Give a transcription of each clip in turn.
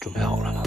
准备好了吗？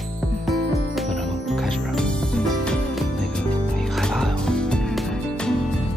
那咱们开始。那个，你害怕呀？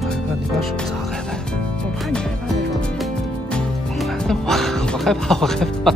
害怕？你把手砸开呗。我怕你害怕的时候。我我害怕，我害怕。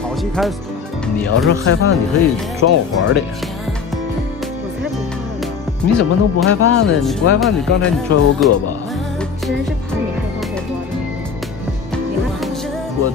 好戏开始了。你要是害怕，你可以钻我怀里。我才不怕呢。你怎么能不害怕呢？你不害怕，你刚才你拽我胳膊。我真是怕你害怕害怕的。你害怕吗？我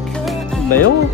没有。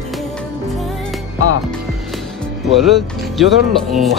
啊，我这有点冷，我。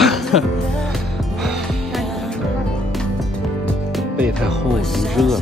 被太厚了，热了。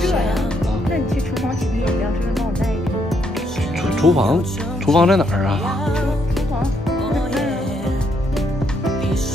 热呀？那你去厨房取瓶饮料，顺便帮我带一瓶。厨厨房，厨房在哪儿啊？厨厨房。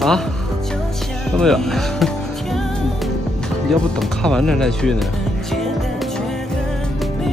啊？这么远？要不等看完咱再去呢？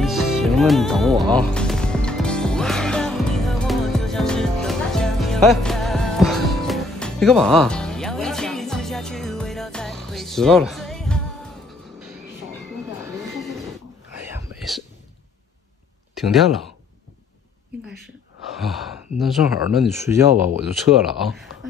行吧，你等我啊。哎，你干嘛？知道了。哎呀，没事。停电了。应该是。啊，那正好，那你睡觉吧，我就撤了啊。啊？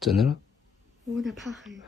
怎的了？我有点怕黑。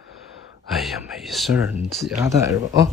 哎呀，没事儿，你自己家待着吧啊。